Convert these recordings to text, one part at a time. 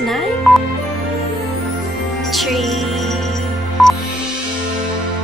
Tree.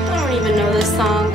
I don't even know this song.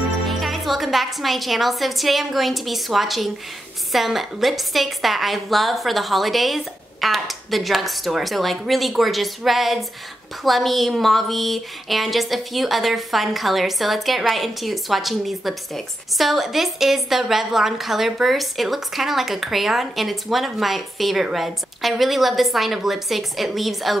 Hey guys, welcome back to my channel. So today I'm going to be swatching some lipsticks that I love for the holidays at the drugstore. So like really gorgeous reds, plummy, mauve and just a few other fun colors. So let's get right into swatching these lipsticks. So this is the Revlon Color Burst. It looks kind of like a crayon and it's one of my favorite reds. I really love this line of lipsticks. It leaves a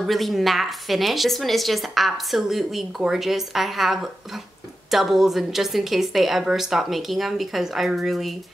really matte finish. This one is just absolutely gorgeous. I have doubles and just in case they ever stop making them because I really,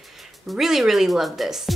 really, really love this.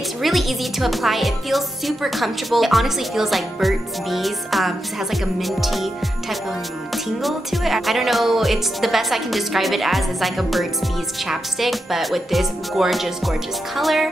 It's really easy to apply. It feels super comfortable. It honestly feels like Burt's Bees um, it has like a minty type of tingle to it. I don't know, it's the best I can describe it as is like a Burt's Bees chapstick, but with this gorgeous, gorgeous color.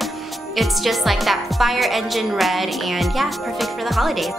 It's just like that fire engine red and yeah, perfect for the holidays.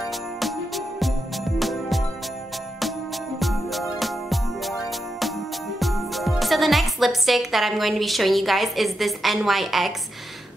So the next lipstick that I'm going to be showing you guys is this NYX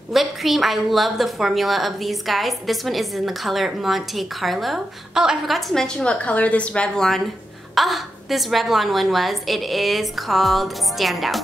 Lip cream, I love the formula of these guys. This one is in the color Monte Carlo. Oh, I forgot to mention what color this Revlon, ah, this Revlon one was. It is called Standout.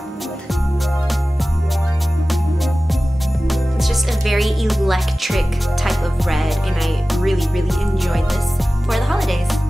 It's just a very electric type of red and I really, really enjoyed this for the holidays.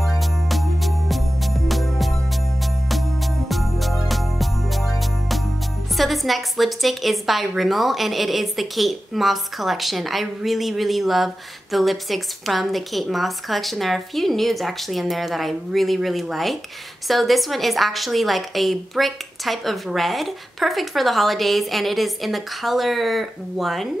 So this next lipstick is by Rimmel and it is the Kate Moss collection. I really, really love the lipsticks from the Kate Moss collection. There are a few nudes actually in there that I really, really like. So this one is actually like a brick type of red, perfect for the holidays and it is in the color 1.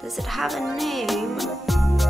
Does it have a name?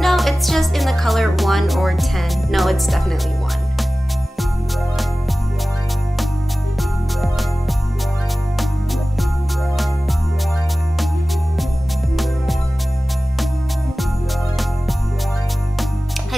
No, it's just in the color 1 or 10. No, it's definitely 1.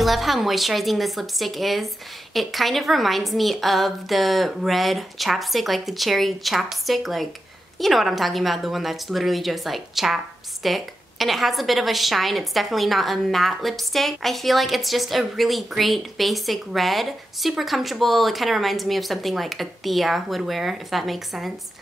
Love how moisturizing this lipstick is. It kind of reminds me of the red chapstick, like the cherry chapstick, like, you know what I'm talking about, the one that's literally just like chapstick. And it has a bit of a shine. It's definitely not a matte lipstick. I feel like it's just a really great basic red. Super comfortable. It kind of reminds me of something like a Thea would wear, if that makes sense.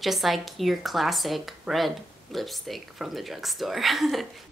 Just like your classic red lipstick from the drugstore.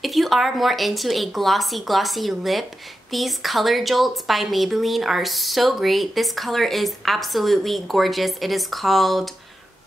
If you are more into a glossy, glossy lip, these Color Jolts by Maybelline are so great. This color is absolutely gorgeous. It is called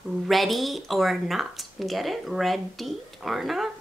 Red-y or Not. Get it? Red-y or Not?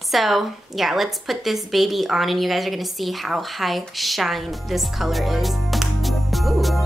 So yeah, let's put this baby on and you guys are gonna see how high shine this color is. Ooh,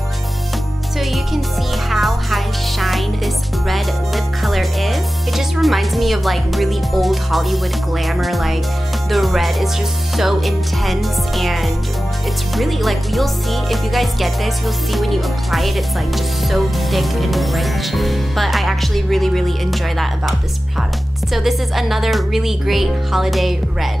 of like really old Hollywood glamour. Like the red is just so intense and it's really like you'll see if you guys get this you'll see when you apply it it's like just so thick and rich but I actually really really enjoy that about this product so this is another really great holiday red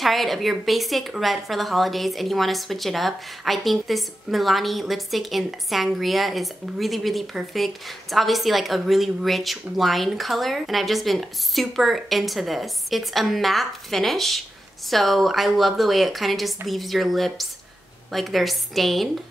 tired of your basic red for the holidays and you want to switch it up, I think this Milani lipstick in Sangria is really, really perfect. It's obviously like a really rich wine color and I've just been super into this. It's a matte finish, so I love the way it kind of just leaves your lips like they're stained.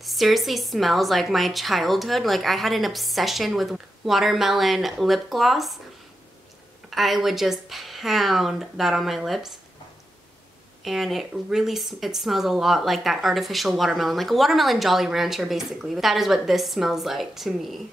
Seriously smells like my childhood. Like I had an obsession with watermelon lip gloss. I would just pound that on my lips and it really it smells a lot like that artificial watermelon like a watermelon Jolly Rancher basically that is what this smells like to me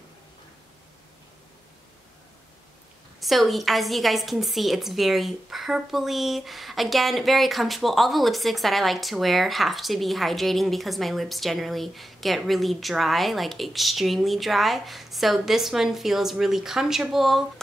So as you guys can see, it's very purpley. Again, very comfortable. All the lipsticks that I like to wear have to be hydrating because my lips generally get really dry, like extremely dry. So this one feels really comfortable.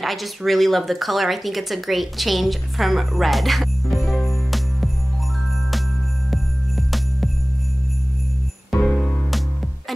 I just really love the color. I think it's a great change from red.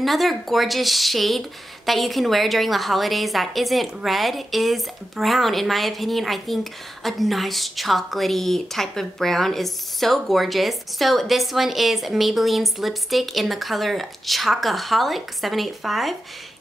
another gorgeous shade that you can wear during the holidays that isn't red is brown. In my opinion, I think a nice chocolatey type of brown is so gorgeous. So this one is Maybelline's lipstick in the color Chocoholic 785.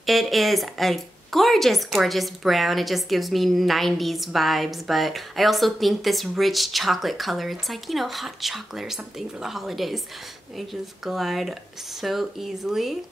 It is a gorgeous, gorgeous brown. It just gives me 90s vibes, but I also think this rich chocolate color, it's like, you know, hot chocolate or something for the holidays. They just glide so easily.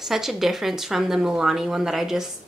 Such a difference from the Milani one that I just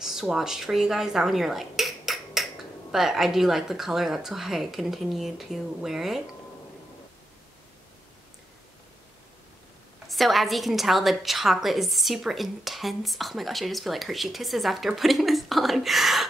swatched for you guys. That one you're like, but I do like the color. That's why I continue to wear it. So as you can tell, the chocolate is super intense. Oh my gosh, I just feel like Hershey Kisses after putting this on.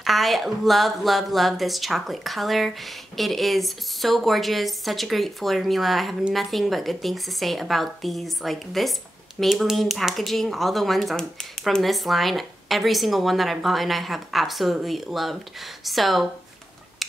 I love, love, love this chocolate color. It is so gorgeous, such a great formula. I have nothing but good things to say about these. Like this Maybelline packaging, all the ones on from this line, every single one that I've gotten I have absolutely loved. So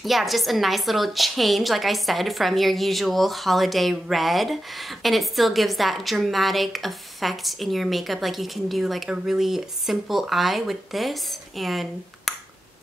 yeah, just a nice little change, like I said, from your usual holiday red. And it still gives that dramatic effect in your makeup. Like you can do like a really simple eye with this and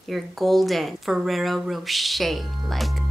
you're golden. Ferrero Rocher, like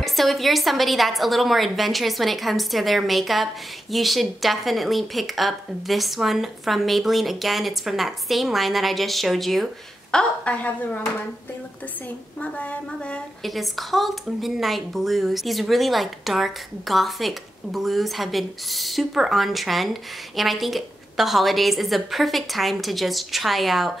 So if you're somebody that's a little more adventurous when it comes to their makeup, you should definitely pick up this one from Maybelline. Again, it's from that same line that I just showed you. Oh, I have the wrong one. They look the same. My bad, my bad. It is called Midnight Blues. These really like dark gothic blues have been super on trend and I think the holidays is a perfect time to just try out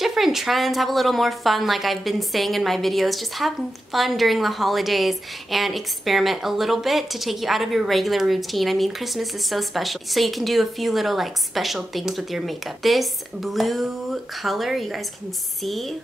different trends, have a little more fun like I've been saying in my videos. Just have fun during the holidays and experiment a little bit to take you out of your regular routine. I mean, Christmas is so special. So you can do a few little like special things with your makeup. This blue color, you guys can see,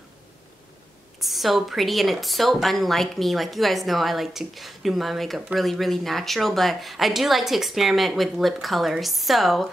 it's so pretty and it's so unlike me. Like you guys know I like to do my makeup really, really natural, but I do like to experiment with lip colors. So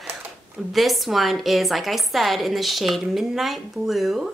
this one is, like I said, in the shade Midnight Blue.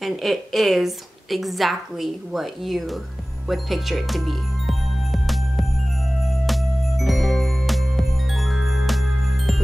And it is exactly what you would picture it to be.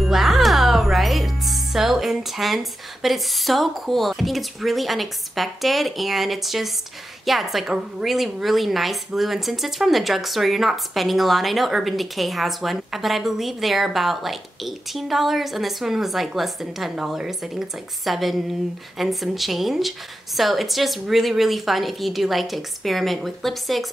Wow, right? It's so intense, but it's so cool. I think it's really unexpected and it's just, yeah, it's like a really, really nice blue. And since it's from the drugstore, you're not spending a lot. I know Urban Decay has one, but I believe they're about like $18 and this one was like less than $10. I think it's like seven and some change. So it's just really, really fun if you do like to experiment with lipsticks.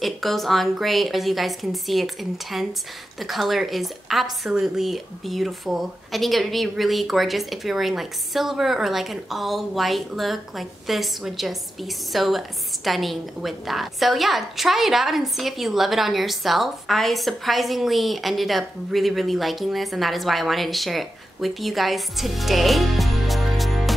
It goes on great. As you guys can see, it's intense. The color is absolutely beautiful. I think it would be really gorgeous if you're wearing like silver or like an all white look. Like this would just be so stunning with that. So yeah, try it out and see if you love it on yourself. I surprisingly ended up really, really liking this and that is why I wanted to share it with you guys today.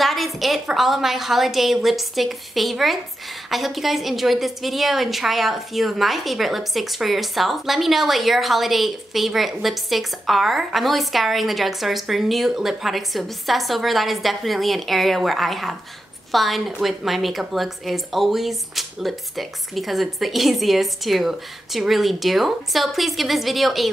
That is it for all of my holiday lipstick favorites. I hope you guys enjoyed this video and try out a few of my favorite lipsticks for yourself. Let me know what your holiday favorite lipsticks are. I'm always scouring the drugstores for new lip products to obsess over. That is definitely an area where I have fun with my makeup looks is always lipsticks because it's the easiest to to really do. So please give this video a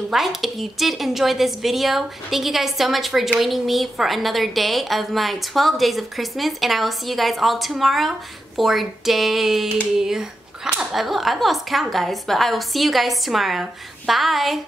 like if you did enjoy this video. Thank you guys so much for joining me for another day of my 12 days of Christmas and I will see you guys all tomorrow for day crap I've, I've lost count guys but I will see you guys tomorrow. Bye!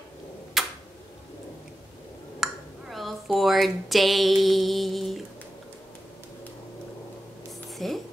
For day ¿Sí?